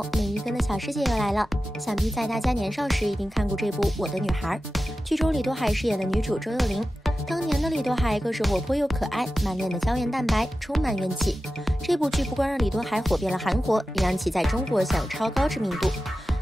好，每一根的小师姐又来了。想必在大家年少时一定看过这部《我的女孩》，剧中李多海饰演的女主周幼玲。当年的李多海更是活泼又可爱，满脸的胶原蛋白，充满元气。这部剧不光让李多海火遍了韩国，也让其在中国享超高知名度。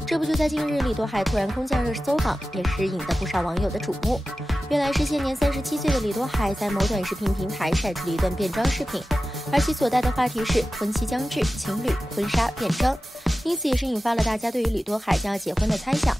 这不就在近日，李多海突然空降热搜榜，也是引得不少网友的瞩目。原来是现年三十七岁的李多海在某短视频平台晒出了一段变装视频，而其所带的话题是婚期将至，情侣婚纱变装，因此也是引发了大家对于李多海将要结婚的猜想。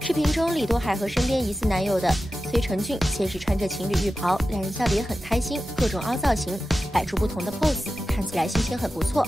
视频中，李多海和身边疑似男友的崔成俊先是穿着情侣浴袍，两人笑得也很开心，各种凹造型，摆出不同的 pose，看起来心情很不错。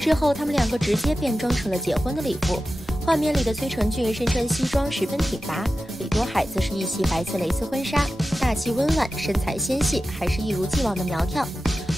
之后，他们两个直接变装成了结婚的礼服。画面里的崔成俊身穿西装，十分挺拔；李多海则是一袭白色蕾丝婚纱，大气温婉，身材纤细，还是一如既往的苗条。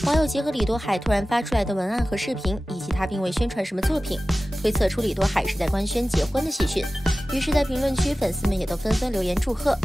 网友结合李多海突然发出来的文案和视频，以及他并未宣传什么作品，推测出李多海是在官宣结婚的喜讯。于是，在评论区，粉丝们也都纷纷留言祝贺。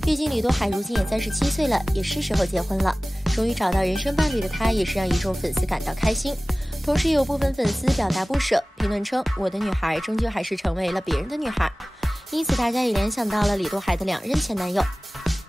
毕竟李多海如今也三十七岁了，也是时候结婚了。终于找到人生伴侣的他，也是让一众粉丝感到开心。同时，有部分粉丝表达不舍，评论称：“我的女孩终究还是成为了别人的女孩。”因此，大家也联想到了李多海的两任前男友。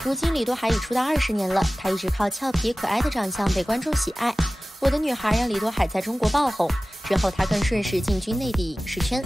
如今，李多海已出道二十年了，他一直靠俏皮可爱的长相被观众喜爱。《我的女孩》让李多海在中国爆红，之后他更顺势进军内地影视圈，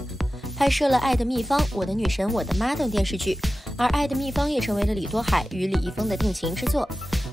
拍摄了《爱的秘方》《我的女神我的妈》等电视剧。而《爱的秘方》也成为了李多海与李易峰的定情之作。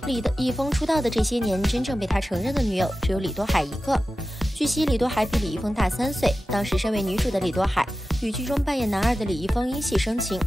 李的易峰出道的这些年，真正被他承认的女友只有李多海一个。据悉，李多海比李易峰大三岁。当时身为女主的李多海与剧中扮演男二的李易峰因戏生情，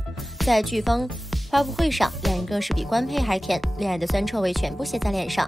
在剧方发布会上，两人更是比官配还甜，恋爱的酸臭味全部写在脸上。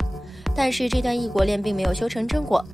但是这段异国恋并没有修成正果。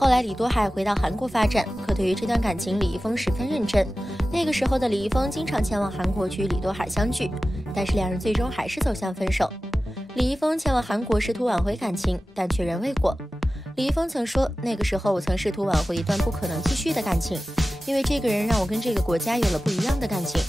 后来李多海回到韩国发展，可对于这段感情，李易峰十分认真。那个时候的李易峰经常前往韩国去与李多海相聚，但是两人最终还是走向分手。李易峰前往韩国试图挽回感情，但却仍未果。李易峰曾说：“那个时候，我曾试图挽回一段不可能继续的感情，因为这个人让我跟这个国家有了不一样的感情。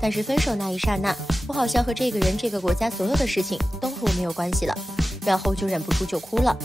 但是分手那一刹那，我好像和这个人、这个国家所有的事情都和我没有关系了，然后就忍不住就哭了。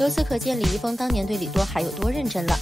由此可见，李易峰当年对李多海有多认真了。”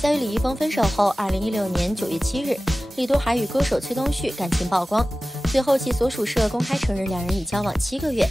在与李易峰分手后，二零一六年九月七日，李多海与歌手崔东旭感情曝光，随后其所属社公开承认两人已交往七个月。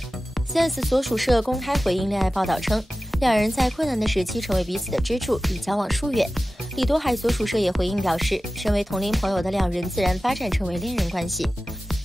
Sense 所属社公开回应恋爱报道称。两人在困难的时期成为彼此的支柱，已交往数月。李多海所属社也回应表示，身为同龄朋友的两人自然发展成为恋人关系。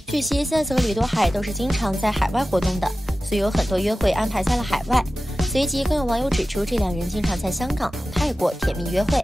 据悉，Sense 和李多海都是经常在海外活动的，所以有很多约会安排在了海外。随即，更有网友指出，这两人经常在香港、泰国甜蜜约会。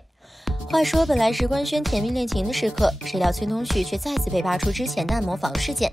话说，本来是官宣甜蜜恋情的时刻，谁料崔东旭却再次被扒出之前的按摩房事件。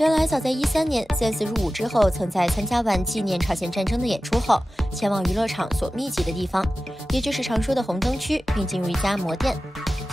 原来，早在一三年，CS 入伍之后，曾在参加完纪念朝鲜战争的演出后，前往娱乐场所密集的地方，也就是常说的红灯区，并进入一家按摩店。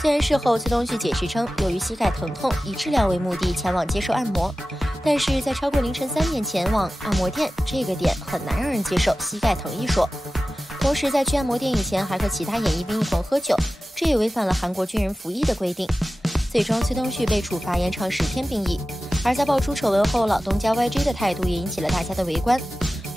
虽然事后崔东旭解释称，由于膝盖疼痛，以治疗为目的前往接受按摩，但是在超过凌晨三点前往按摩店这个点，很难让人接受膝盖疼一说。同时，在去按摩店以前，还和其他演艺兵一同喝酒，这也违反了韩国军人服役的规定。最终，崔东旭被处罚延长十天兵役。而在爆出丑闻后，老东家 YG 的态度也引起了大家的围观。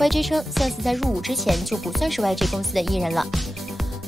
YG 称，Sense 在入伍之前就不算是 YG 公司的艺人了。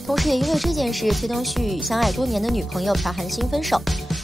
同时，也因为这件事，崔东旭与相爱多年的女朋友朴韩星分手。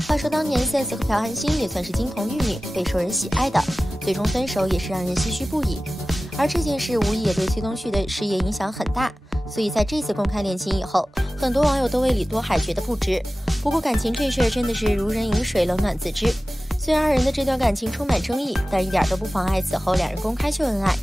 话说，当年 Sense 和朴韩星也算是金童玉女，备受人喜爱的，最终分手也是让人唏嘘不已。而这件事无疑也对崔东旭的事业影响很大，所以在这次公开恋情以后，很多网友都为李多海觉得不值。不过，感情这事儿真的是如人饮水，冷暖自知。虽然二人的这段感情充满争议，但一点都不妨碍此后两人公开秀恩爱。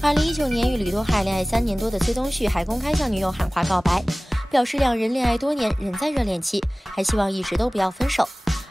二零一九年与李多海恋爱三年多的崔东旭还公开向女友喊话告白，表示两人恋爱多年仍在热恋期，还希望一直都不要分手。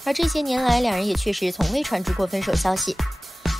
而这些年来，两人也确实从未传出过分手消息，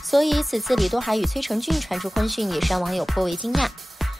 所以此次李多海与崔成俊传出婚讯，也是让网友颇为惊讶。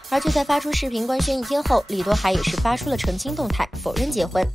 而就在发出视频官宣一天后，李多海也是发出了澄清动态，否认结婚。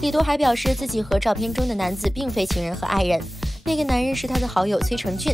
李多海表示自己和照片中的男子并非情人和爱人。那个男人是他的好友崔成俊。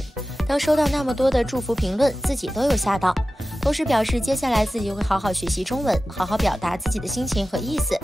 当收到那么多的祝福评论，自己都有吓到。同时表示，接下来自己会好好学习中文，好好表达自己的心情和意思，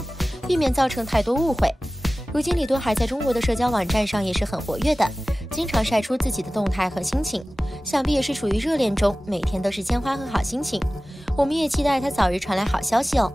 避免造成太多误会。如今李多海在中国的社交网站上也是很活跃的，经常晒出自己的动态和心情，想必也是处于热恋中，每天都是鲜花和好心情。我们也期待他早日传来好消息哦。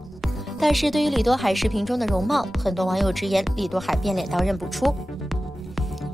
但是对于李多海视频中的容貌，很多网友直言李多海变脸到认不出。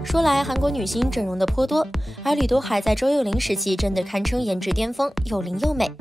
说来，韩国女星整容的颇多，而李多海在周幼玲时期真的堪称颜值巅峰，又灵又美，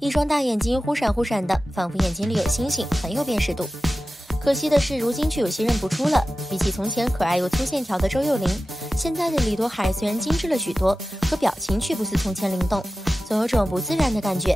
一双大眼睛忽闪忽闪的，仿佛眼睛里有星星，很有辨识度。可惜的是，如今却有些认不出了。比起从前可爱又粗线条的周幼玲，现在的李多海虽然精致了许多，可表情却不似从前灵动，总有种不自然的感觉。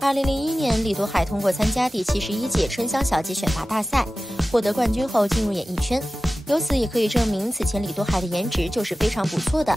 二零零一年，李多海通过参加第七十一届春香小姐选拔大赛，获得冠军后进入演艺圈。由此也可以证明，此前李多海的颜值就是非常不错的。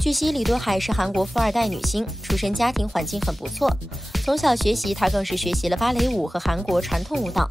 据悉，李多海是韩国富二代女星，出身家庭环境很不错，从小学习，她更是学习了芭蕾舞和韩国传统舞蹈。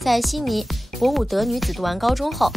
在悉尼博伍德女子读完高中后，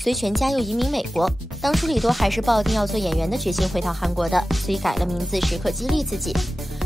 随全家又移民美国。当初李多海是抱定要做演员的决心回到韩国的，所以改了名字，时刻激励自己。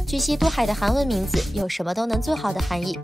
据悉，多海的韩文名字有什么都能做好的含义。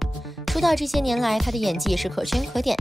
出道这些年来，她的演技也是可圈可点。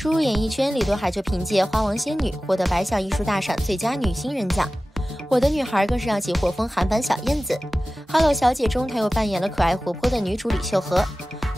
初入演艺圈，李多海就凭借《花王仙女》获得百想艺术大赏最佳女新人奖，《我的女孩》更是让其获封韩版小燕子，《Hello 小姐》中她又扮演了可爱活泼的女主李秀禾。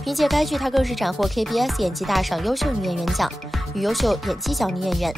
凭借该剧，她更是斩获 KBS 演技大赏优秀女演员奖与优秀演技奖女演员。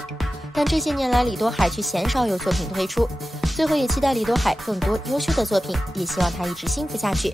但这些年来，李多海却鲜少有作品推出。最后也期待李多海更多优秀的作品，也希望他一直幸福下去。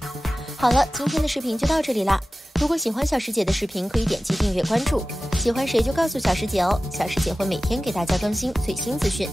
好了，今天的视频就到这里啦。如果喜欢小师姐的视频，可以点击订阅关注。喜欢谁就告诉小师姐哦，小师姐会每天给大家更新最新资讯。